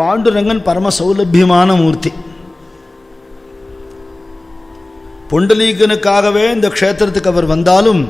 பாண்டுரங்கன் பரம சௌலபியமான மூர்த்தி. புண்டலீகனுக்காகவே இந்த க்ஷேத்திரத்துக்கு அவர் வந்தாலும்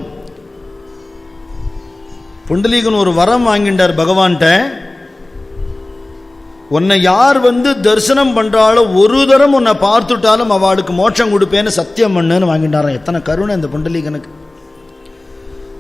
புண்டலீகன் ஒரு வரம் வாங்கிட்டார் பகவான்கிட்ட. உன்னை யார் வந்து தரிசனம் பண்ணுறாலும் ஒரு தரம் உன்னை பார்த்துட்டாலும் அவளுக்கு மோட்சம் கொடுப்பேன்னு சத்தியம் பண்ணுன்னு வாங்கிட்டாரான் எத்தனை கருணை இந்த புண்டலீகனுக்கு.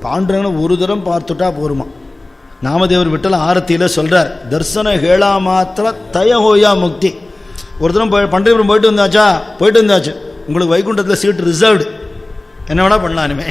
பாண்டுரங்கனை ஒரு தரம் பார்த்துட்டா போருமா? நாமதேவர் விட்டல ஆரத்தியில் சொல்கிறார் தர்சன ஹேளா மாத்திர தயஹோயா முக்தி. ஒரு தரம் போய் பண்டிகைபுரம் போயிட்டு வந்தாச்சா? போயிட்டு வந்தாச்சு. உங்களுக்கு வைகுண்டத்தில் சீட் ரிசர்வ்டு என்ன வேணால் பண்ணலானுமே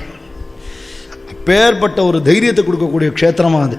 அப்பேற்பட்ட ஒரு தைரியத்தை கொடுக்கக்கூடிய க்ஷேத்திரமாக அது.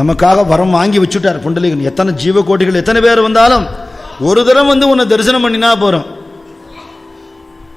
நமக்காக வரம் வாங்கி வச்சுட்டார் புண்டலிகன். எத்தனை ஜீவ கோட்டிகள் எத்தனை பேர் வந்தாலும் ஒரு தரம் வந்து உன்னை தரிசனம் பண்ணினா போகிறோம்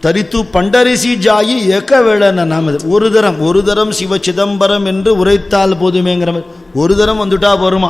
தரித்து பண்டரிசி ஜாயி ஏக்க வேளன நாமது. ஒரு தரம் ஒரு தரம் சிவ சிதம்பரம் என்று உரைத்தால் போதுமேங்கிற மாதிரி. ஒரு தரம் வந்துட்டா போருமா?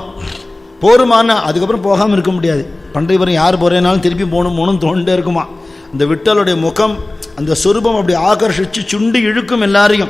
போருமான்னா அதுக்கப்புறம் போகாமல் இருக்க முடியாது. பண்டைவரம் யார் போகிறேனாலும் திருப்பி போகணும் போகணும் தோண்டே இருக்குமா? அந்த விட்டலுடைய முகம் அந்த சொரூபம் அப்படி ஆகர்ஷிச்சு சுண்டு இழுக்கும் எல்லாரையும்.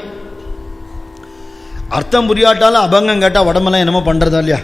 அர்த்தம் புரியாட்டாலும் அபங்கம் கேட்டால் உடம்பெல்லாம் என்னமோ பண்ணுறதா இல்லையா?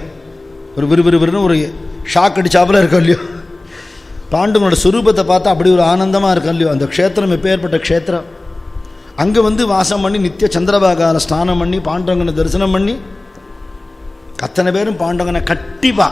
ஒரு விறுவிறுவிறுன்னு ஒரு ஷாக் அடிச்சாப்பில் இருக்கும் இல்லையோ? பாண்டவனோட சுரூபத்தை பார்த்தா அப்படி ஒரு ஆனந்தமாக இருக்கும் இல்லையோ அந்த க்ஷேத்திரம் எப்பேற்பட்ட க்ஷேத்திரம்? அங்கே வந்து வாசம் பண்ணி நித்திய சந்திரபாகால ஸ்நானம் பண்ணி பாண்டவங்கனை தரிசனம் பண்ணி அத்தனை பேரும் பாண்டவங்கனை கட்டிப்பா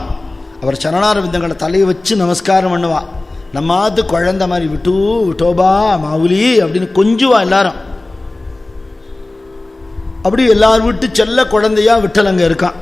அவர் சரணார விந்தங்களை தலையை வச்சு நமஸ்காரம் பண்ணுவா. நம்மாத்து குழந்த மாதிரி விட்டு விட்டோபா மாவுலி அப்படின்னு கொஞ்சுவா எல்லாரும். அப்படி எல்லார் வீட்டு செல்ல குழந்தையா விட்டல் அங்கே இருக்கான்.